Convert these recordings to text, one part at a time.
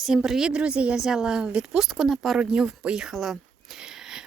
Всім привіт, друзі! Я взяла відпустку на пару днів, поїхала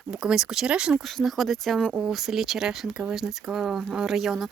в Буковинську Черешенку, що знаходиться у селі Черешенка Вижницького району.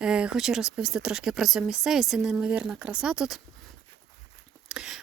Е, Хочу розповісти трошки про цю місцевість. Це неймовірна краса тут.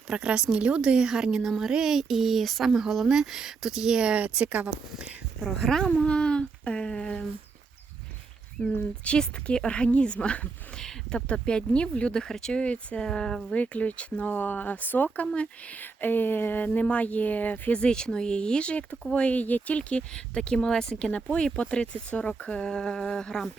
Прекрасні люди, гарні номери, і саме головне, тут є цікава програма е, чистки організму. Тобто 5 днів люди харчуються виключно соками, е, немає фізичної їжі, як такової, є тільки такі малесенькі напої по 30-40 е, грам,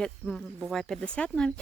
буває 50 навіть.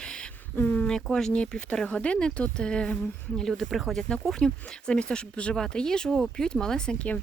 Кожні півтори години тут е, люди приходять на кухню, замість того, щоб вживати їжу, п'ють малесенькі.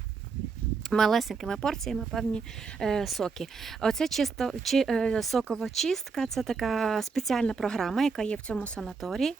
Малесенькими порціями певні е, соки. Оце чисто чи, е, сокова чистка це така спеціальна програма, яка є в цьому санаторії.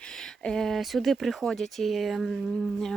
Е, сюди приходять і е,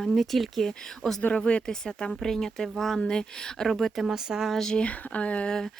не тільки оздоровитися, там прийняти ванни, робити масажі. Е,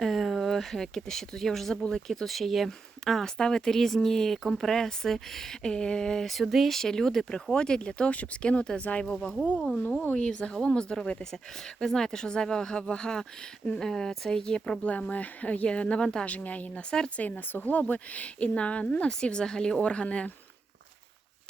Е, які ти ще тут? Я вже забула, які тут ще є. А, ставити різні компреси. Е, сюди ще люди приходять для того, щоб скинути зайву вагу, ну і взагалом оздоровитися. Ви знаєте, що зайва вага е, це є проблеми, е, є навантаження і на серце, і на суглоби, і на, на всі взагалі органи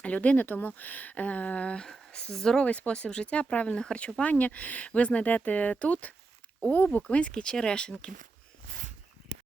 людини. Тому е, здоровий спосіб життя, правильне харчування ви знайдете тут, у Буковинській Черешенки.